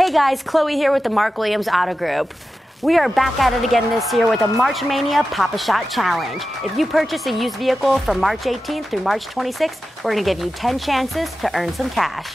Hey guys, Chloe here with the Mark Williams Auto Group. We are back at it again this year with a March Mania Pop a Shot Challenge. If you purchase a used vehicle from March 18th through March 26th, we're going to give you 10 chances to earn some cash.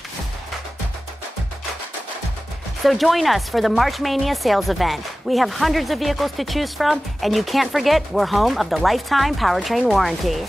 So join us for the March Mania sales event. We have hundreds of vehicles to choose from, and you can't forget we're home of the lifetime powertrain warranty.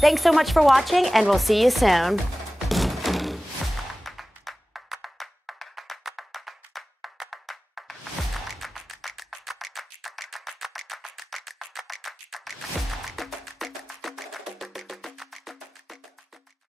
Thanks so much for watching, and we'll see you soon.